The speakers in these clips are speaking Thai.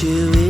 距离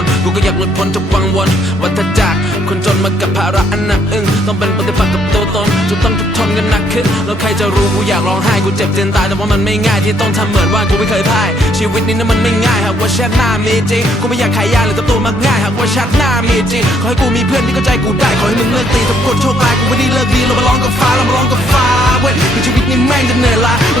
นกูก็อยากหลุดพ้นจากวังวนวัฏจักรคนจนมากับภาระอันหนักอึ้งต้องเป็นปฏิปักษ์กับตัวตนจะต้องทุกทนกันหนักขึ้นแล้วใครจะรู้กูอยากร้องไห้กูเจ็บจนตายแต่ว่ามันไม่ง่ายที่ต้องทำเหมือนว่ากูไม่เคยพ่ายชีวิตนี้นั้นมันไม่ง่ายหากว่าชาติหน้ามีจริงกูไม่อยากขายยาหรือจะตัวมักง่ายหากว่าชาติหน้ามีจริงขอให้กูมีเพื่อนที่เข้าใจกูได้ขอให้มึงเลิกตีทับกดโชคร้ายกูไม่ได้เลิกดีเรามาร้องกับฟ้าเรามาร้องกับฟ้าเว้ยชีวิตนี้แม่งจะเหนื่อยล้าเรา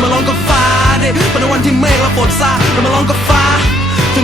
มาร้องกับฟ้าดิเป็นวันที่เมฆและฝนซาเรามาร้องกับฟ้า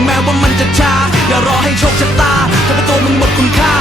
แม้ว่ามันจะช้าอย่ารอให้โชคชะตาถ้าเป็นตัวมึงหมดคุณค่า